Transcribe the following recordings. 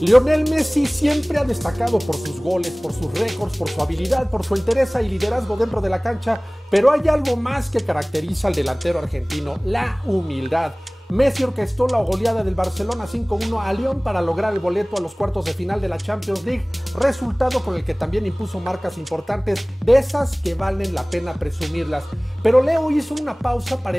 Lionel Messi siempre ha destacado por sus goles, por sus récords, por su habilidad, por su interés y liderazgo dentro de la cancha, pero hay algo más que caracteriza al delantero argentino, la humildad. Messi orquestó la goleada del Barcelona 5-1 a Lyon para lograr el boleto a los cuartos de final de la Champions League, resultado con el que también impuso marcas importantes, de esas que valen la pena presumirlas. Pero Leo hizo una pausa para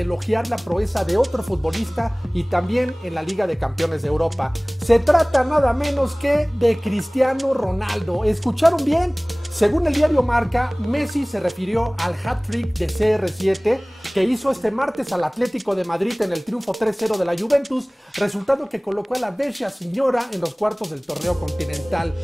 elogiar la proeza de otro futbolista y también en la Liga de Campeones de Europa. Se trata nada menos que de Cristiano Ronaldo. ¿Escucharon bien? Según el diario Marca, Messi se refirió al hat-trick de CR7 que hizo este martes al Atlético de Madrid en el triunfo 3-0 de la Juventus, resultado que colocó a la bella señora en los cuartos del torneo continental.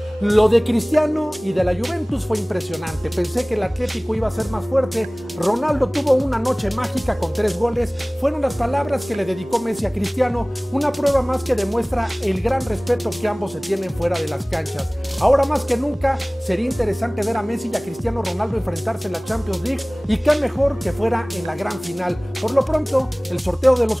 Lo de Cristiano y de la Juventus fue impresionante. Pensé que el Atlético iba a ser más fuerte. Ronaldo tuvo una noche mágica con tres goles. Fueron las palabras que le dedicó Messi a Cristiano, una prueba más que demuestra el gran respeto que ambos se tienen fuera de las canchas. Ahora más que nunca sería interesante ver a Messi y a Cristiano Ronaldo enfrentarse en la Champions League y qué mejor que fuera en la gran final. Por lo pronto, el sorteo de los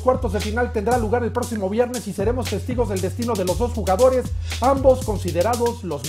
cuartos de final tendrá lugar el próximo viernes y seremos testigos del destino de los dos jugadores, ambos considerados los